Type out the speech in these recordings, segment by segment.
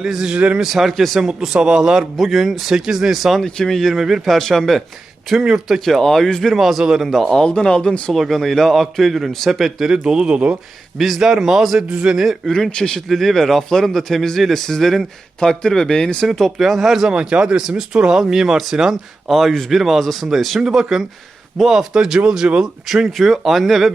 Değerli izleyicilerimiz herkese mutlu sabahlar. Bugün 8 Nisan 2021 Perşembe. Tüm yurttaki A101 mağazalarında aldın aldın sloganıyla aktüel ürün sepetleri dolu dolu. Bizler mağaza düzeni, ürün çeşitliliği ve rafların da temizliğiyle sizlerin takdir ve beğenisini toplayan her zamanki adresimiz Turhal Mimar Sinan A101 mağazasındayız. Şimdi bakın bu hafta cıvıl cıvıl çünkü anne ve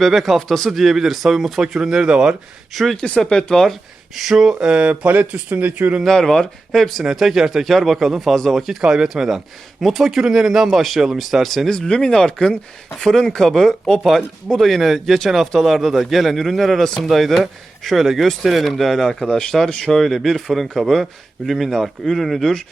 bebek haftası diyebiliriz. Tabii mutfak ürünleri de var. Şu iki sepet var. Şu e, palet üstündeki ürünler var. Hepsine teker teker bakalım fazla vakit kaybetmeden. Mutfak ürünlerinden başlayalım isterseniz. Luminark'ın fırın kabı Opal. Bu da yine geçen haftalarda da gelen ürünler arasındaydı. Şöyle gösterelim değerli arkadaşlar. Şöyle bir fırın kabı Luminark ürünüdür.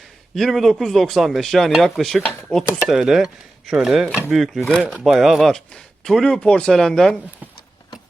29.95 yani yaklaşık 30 TL. Şöyle büyüklüğü de bayağı var. Tulu porselenden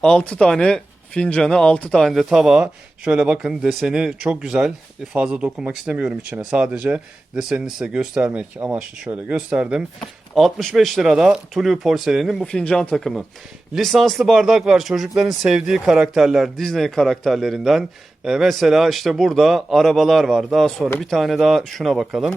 6 tane fincanı, 6 tane de tabağı. Şöyle bakın deseni çok güzel. Fazla dokunmak istemiyorum içine. Sadece desenini size göstermek amaçlı şöyle gösterdim. 65 lirada Tulu porselenin bu fincan takımı. Lisanslı bardak var. Çocukların sevdiği karakterler, Disney karakterlerinden. Ee, mesela işte burada arabalar var. Daha sonra bir tane daha şuna bakalım.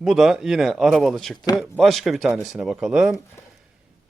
Bu da yine arabalı çıktı. Başka bir tanesine bakalım.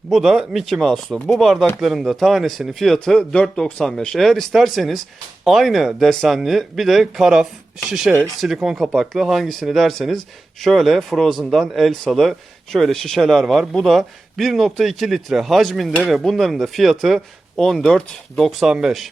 Bu da Mickey Mouse'lu. Bu bardakların da tanesinin fiyatı 4.95. Eğer isterseniz aynı desenli bir de karaf, şişe, silikon kapaklı hangisini derseniz şöyle Frozen'dan Elsa'lı şöyle şişeler var. Bu da 1.2 litre hacminde ve bunların da fiyatı 14.95.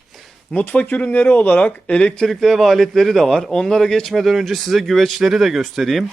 Mutfak ürünleri olarak elektrikli ev aletleri de var. Onlara geçmeden önce size güveçleri de göstereyim.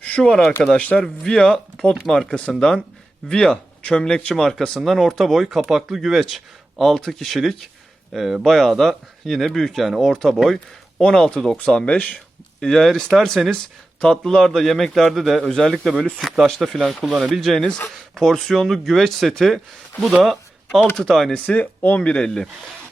Şu var arkadaşlar Via Pot markasından Via çömlekçi markasından orta boy kapaklı güveç. 6 kişilik e, bayağı da yine büyük yani orta boy. 16.95 eğer isterseniz tatlılarda yemeklerde de özellikle böyle sütlaçta falan kullanabileceğiniz porsiyonlu güveç seti. Bu da 6 tanesi 11.50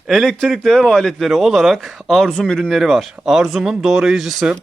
Elektrikli ev aletleri olarak Arzum ürünleri var. Arzum'un doğrayıcısı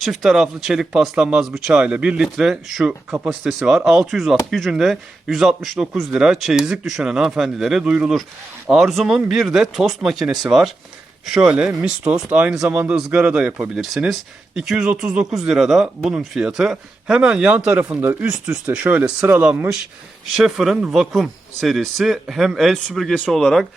Çift taraflı çelik paslanmaz bıçağıyla 1 litre şu kapasitesi var. 600 watt gücünde 169 lira çeyizlik düşünen hanımefendilere duyurulur. Arzum'un bir de tost makinesi var. Şöyle mis tost aynı zamanda ızgara da yapabilirsiniz. 239 lirada bunun fiyatı. Hemen yan tarafında üst üste şöyle sıralanmış Schaefer'ın vakum serisi hem el süpürgesi olarak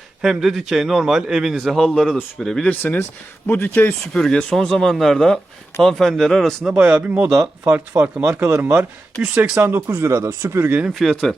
hem de dikey normal evinize halıları da süpürebilirsiniz. Bu dikey süpürge son zamanlarda hanımefendiler arasında baya bir moda. Farklı farklı markalarım var. 189 lirada süpürgenin fiyatı.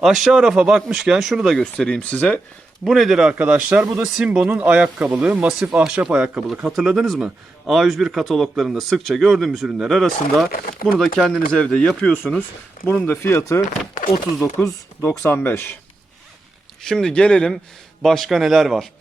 Aşağı rafa bakmışken şunu da göstereyim size. Bu nedir arkadaşlar? Bu da Simbo'nun ayakkabılığı, masif ahşap ayakkabılık. Hatırladınız mı? A101 kataloglarında sıkça gördüğümüz ürünler arasında. Bunu da kendiniz evde yapıyorsunuz. Bunun da fiyatı 39.95. Şimdi gelelim başka neler var.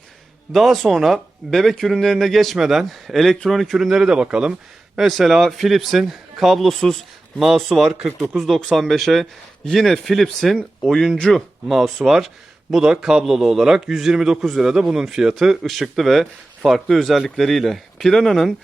Daha sonra bebek ürünlerine geçmeden elektronik ürünlere de bakalım. Mesela Philips'in kablosuz mouse'u var 49.95'e. Yine Philips'in oyuncu mouse'u var. Bu da kablolu olarak 129 lirada bunun fiyatı ışıklı ve farklı özellikleriyle. Piranha'nın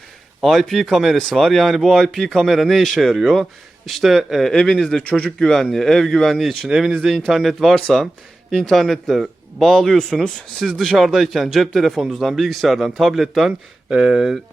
IP kamerası var. Yani bu IP kamera ne işe yarıyor? İşte e, evinizde çocuk güvenliği, ev güvenliği için evinizde internet varsa internetle bağlıyorsunuz. Siz dışarıdayken cep telefonunuzdan, bilgisayardan, tabletten e,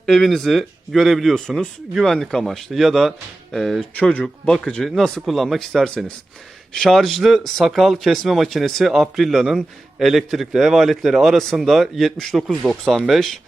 evinizi görebiliyorsunuz. Güvenlik amaçlı ya da e, çocuk, bakıcı nasıl kullanmak isterseniz. Şarjlı sakal kesme makinesi Aprilla'nın elektrikli ev aletleri arasında 79.95.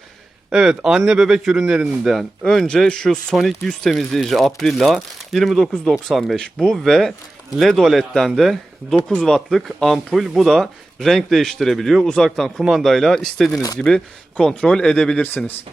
Evet anne bebek ürünlerinden önce şu Sonic yüz temizleyici Aprilla 29.95 bu ve LED OLED'den de 9 wattlık ampul bu da renk değiştirebiliyor. Uzaktan kumandayla istediğiniz gibi kontrol edebilirsiniz.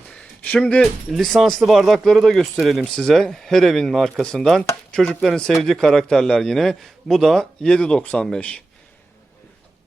Şimdi lisanslı bardakları da gösterelim size. Her evin markasından. Çocukların sevdiği karakterler yine. Bu da 7.95.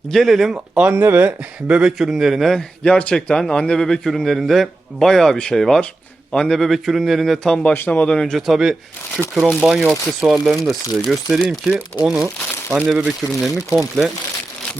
Gelelim anne ve bebek ürünlerine. Gerçekten anne bebek ürünlerinde bayağı bir şey var. Anne bebek ürünlerine tam başlamadan önce tabi şu krom banyo aksesuarlarını da size göstereyim ki onu anne bebek ürünlerini komple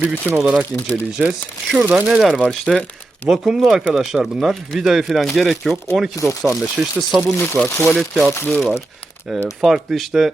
bir bütün olarak inceleyeceğiz. Şurada neler var işte vakumlu arkadaşlar bunlar. Vidaya falan gerek yok. 12.95 işte sabunluk var, tuvalet kağıtlığı var. Ee, farklı işte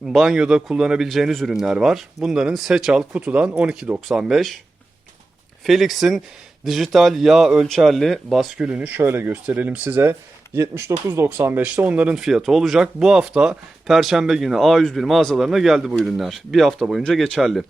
banyoda kullanabileceğiniz ürünler var. Bunların seç al kutudan 12.95. Felix'in dijital yağ ölçerli baskülünü şöyle gösterelim size. 79.95'te onların fiyatı olacak. Bu hafta Perşembe günü A101 mağazalarına geldi bu ürünler. Bir hafta boyunca geçerli.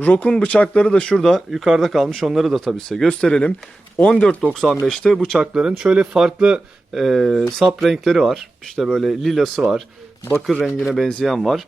Rokun bıçakları da şurada yukarıda kalmış. Onları da tabii size gösterelim. 14.95'te bıçakların şöyle farklı e, sap renkleri var. İşte böyle lilası var. Bakır rengine benzeyen var.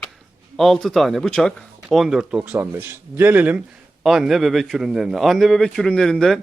6 tane bıçak 14.95. Gelelim anne bebek ürünlerine. Anne bebek ürünlerinde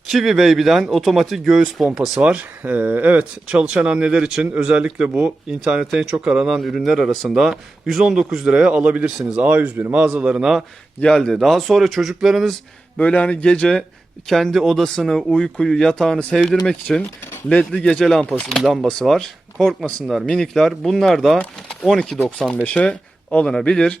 Kiwi Baby'den otomatik göğüs pompası var. Ee, evet çalışan anneler için özellikle bu internette en çok aranan ürünler arasında 119 liraya alabilirsiniz. A101 mağazalarına geldi. Daha sonra çocuklarınız böyle hani gece kendi odasını, uykuyu, yatağını sevdirmek için ledli gece lambası, lambası var. Korkmasınlar minikler. Bunlar da 12.95'e alınabilir.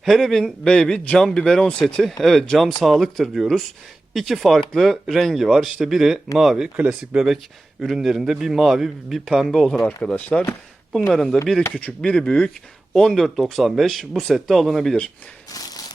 Her evin Baby cam biberon seti. Evet cam sağlıktır diyoruz. İki farklı rengi var. İşte biri mavi, klasik bebek ürünlerinde bir mavi, bir pembe olur arkadaşlar. Bunların da biri küçük, biri büyük. 14.95 bu sette alınabilir.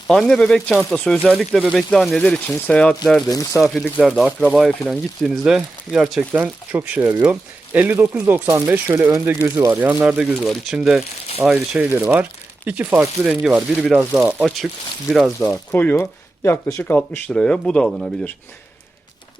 Anne bebek çantası özellikle bebekli anneler için seyahatlerde, misafirliklerde, akrabaya falan gittiğinizde gerçekten çok işe yarıyor. 59.95 şöyle önde gözü var, yanlarda gözü var, içinde ayrı şeyleri var. İki farklı rengi var. Biri biraz daha açık, biraz daha koyu. Yaklaşık 60 liraya bu da alınabilir.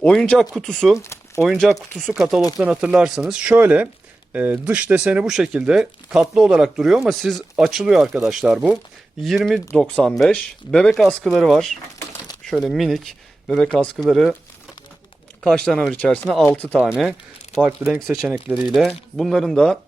Oyuncak kutusu, oyuncak kutusu katalogdan hatırlarsınız. Şöyle e, dış deseni bu şekilde katlı olarak duruyor ama siz açılıyor arkadaşlar bu. 20.95 bebek askıları var. Şöyle minik bebek askıları kaç tane var içerisinde? 6 tane farklı renk seçenekleriyle. Bunların da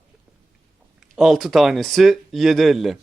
6 tanesi 7.50.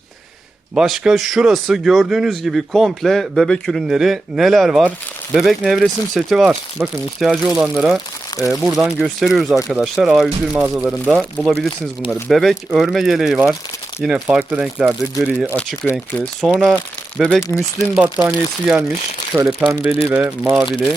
Başka şurası gördüğünüz gibi komple bebek ürünleri neler var? Bebek nevresim seti var. Bakın ihtiyacı olanlara e, buradan gösteriyoruz arkadaşlar. A101 mağazalarında bulabilirsiniz bunları. Bebek örme yeleği var. Yine farklı renklerde gri, açık renkli. Sonra bebek müslin battaniyesi gelmiş. Şöyle pembeli ve mavili.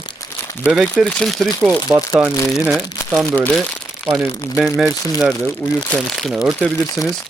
Bebekler için triko battaniye yine tam böyle hani me- mevsimlerde uyurken üstüne örtebilirsiniz.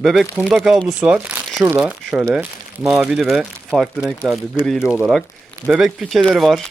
Bebek kundak havlusu var. Şurada şöyle mavili ve farklı renklerde grili olarak. Bebek pikeleri var.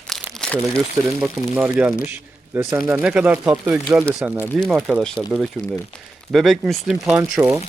Şöyle gösterelim. Bakın bunlar gelmiş. Desenler ne kadar tatlı ve güzel desenler değil mi arkadaşlar bebek ürünleri? Bebek müslim panço.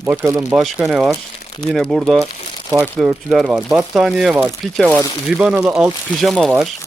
Bakalım başka ne var? Yine burada farklı örtüler var. Battaniye var, pike var, ribanalı alt pijama var.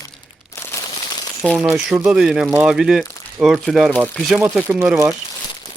Sonra şurada da yine mavili örtüler var. Pijama takımları var.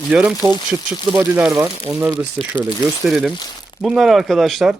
Yarım kol çıt çıtlı body'ler var. Onları da size şöyle gösterelim. Bunlar arkadaşlar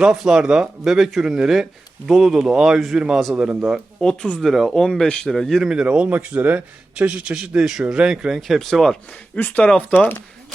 raflarda bebek ürünleri dolu dolu A101 mağazalarında 30 lira, 15 lira, 20 lira olmak üzere çeşit çeşit değişiyor. Renk renk hepsi var. Üst tarafta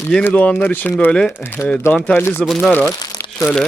yeni doğanlar için böyle e, dantelli zıbınlar var. Şöyle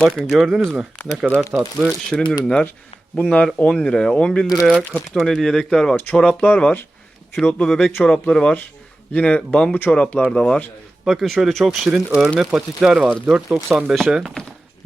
bakın gördünüz mü? Ne kadar tatlı şirin ürünler. Bunlar 10 liraya, 11 liraya kapitoneli yelekler var. Çoraplar var. Külotlu bebek çorapları var. Yine bambu çoraplar da var. Bakın şöyle çok şirin örme patikler var. 4.95'e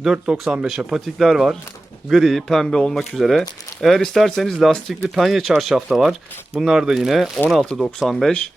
4.95'e patikler var. Gri, pembe olmak üzere. Eğer isterseniz lastikli penye çarşaf da var. Bunlar da yine 16.95.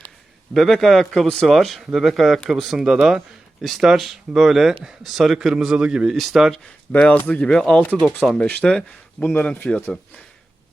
Bebek ayakkabısı var. Bebek ayakkabısında da ister böyle sarı kırmızılı gibi, ister beyazlı gibi 6.95'te bunların fiyatı.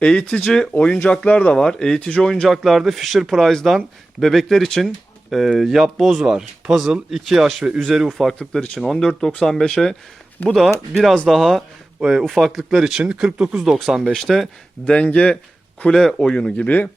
Eğitici oyuncaklar da var. Eğitici oyuncaklarda Fisher Price'dan bebekler için e, yapboz var. Puzzle 2 yaş ve üzeri ufaklıklar için 14.95'e. Bu da biraz daha e, ufaklıklar için 49.95'te denge kule oyunu gibi.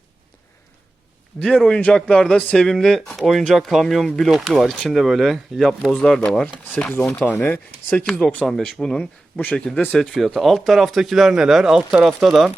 Diğer oyuncaklarda sevimli oyuncak kamyon bloklu var. İçinde böyle yapbozlar da var. 8-10 tane. 8.95 bunun bu şekilde set fiyatı. Alt taraftakiler neler? Alt tarafta da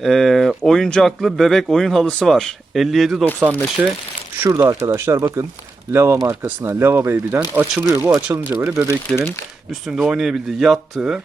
e, oyuncaklı bebek oyun halısı var. 57.95'e şurada arkadaşlar bakın. Lava markasına Lava Baby'den açılıyor. Bu açılınca böyle bebeklerin üstünde oynayabildiği yattığı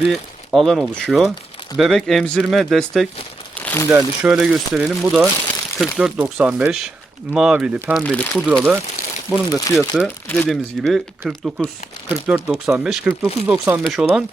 bir alan oluşuyor. Bebek emzirme destek minderli. Şöyle gösterelim. Bu da 44.95 mavili, pembeli, pudralı. Bunun da fiyatı dediğimiz gibi 49 44.95. 49.95 olan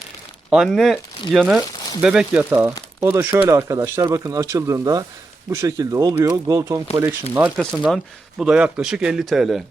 anne yanı bebek yatağı. O da şöyle arkadaşlar bakın açıldığında bu şekilde oluyor. Golton Collection markasından bu da yaklaşık 50 TL.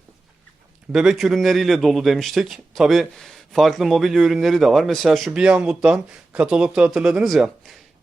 Bebek ürünleriyle dolu demiştik. Tabi farklı mobilya ürünleri de var. Mesela şu Beyond Wood'dan katalogda hatırladınız ya.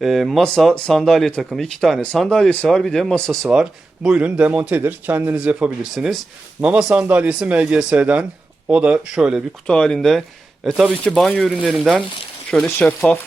e, masa, sandalye takımı. iki tane sandalyesi var bir de masası var. Bu ürün demontedir. Kendiniz yapabilirsiniz. Mama sandalyesi MGS'den. O da şöyle bir kutu halinde. E tabii ki banyo ürünlerinden şöyle şeffaf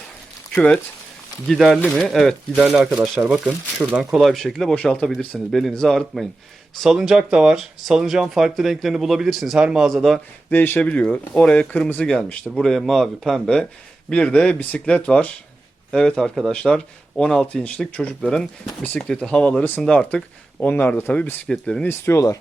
küvet. Giderli mi? Evet giderli arkadaşlar bakın. Şuradan kolay bir şekilde boşaltabilirsiniz. Belinizi ağrıtmayın. Salıncak da var. Salıncağın farklı renklerini bulabilirsiniz. Her mağazada değişebiliyor. Oraya kırmızı gelmiştir. Buraya mavi, pembe. Bir de bisiklet var. Evet arkadaşlar 16 inçlik çocukların bisikleti havaları ısındı artık. Onlar da tabii bisikletlerini istiyorlar.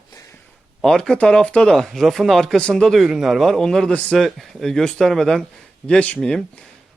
Arka tarafta da rafın arkasında da ürünler var. Onları da size e, göstermeden geçmeyeyim.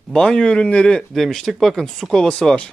Banyo ürünleri demiştik. Bakın su kovası var.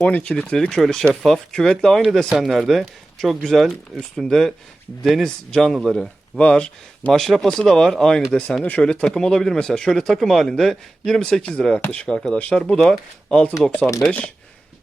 12 litrelik şöyle şeffaf. Küvetle aynı desenlerde. Çok güzel üstünde deniz canlıları var. Maşrapası da var aynı desende. Şöyle takım olabilir mesela. Şöyle takım halinde 28 lira yaklaşık arkadaşlar. Bu da 6.95.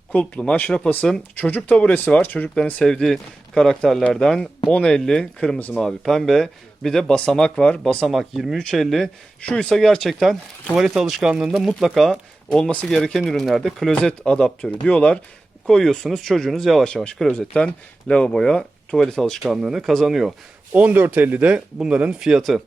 Kulplu maşrapası. Çocuk taburesi var. Çocukların sevdiği karakterlerden 10.50 kırmızı mavi pembe. Bir de basamak var. Basamak 23.50. Şu ise gerçekten tuvalet alışkanlığında mutlaka olması gereken ürünlerde klozet adaptörü diyorlar. Koyuyorsunuz çocuğunuz yavaş yavaş klozetten lavaboya tuvalet alışkanlığını kazanıyor. 14.50'de bunların fiyatı.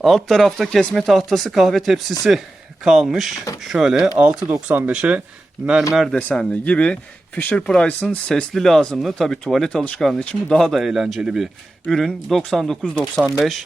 Alt tarafta kesme tahtası kahve tepsisi kalmış. Şöyle 6.95'e mermer desenli gibi. Fisher Price'ın sesli lazımlı. Tabi tuvalet alışkanlığı için bu daha da eğlenceli bir ürün. 99.95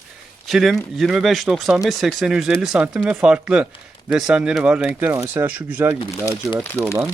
Kilim 25.95 80 150 santim ve farklı desenleri var. Renkleri var. Mesela şu güzel gibi lacivertli olan.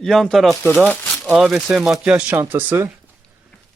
Yan tarafta da ABS makyaj çantası.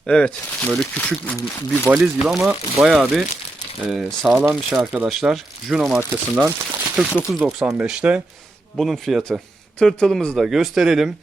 Evet böyle küçük bir valiz gibi ama bayağı bir e, sağlam bir şey arkadaşlar. Juno markasından 49.95'te bunun fiyatı. Tırtılımızı da gösterelim.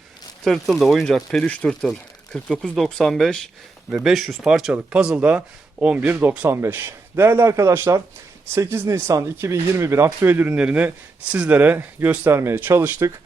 Tırtıl da oyuncak peluş tırtıl 49.95 ve 500 parçalık puzzle da 11.95. Değerli arkadaşlar 8 Nisan 2021 aktüel ürünlerini sizlere göstermeye çalıştık.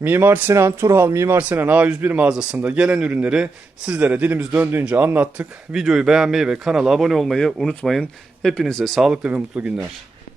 Mimar Sinan, Turhal Mimar Sinan A101 mağazasında gelen ürünleri sizlere dilimiz döndüğünce anlattık. Videoyu beğenmeyi ve kanala abone olmayı unutmayın. Hepinize sağlıklı ve mutlu günler.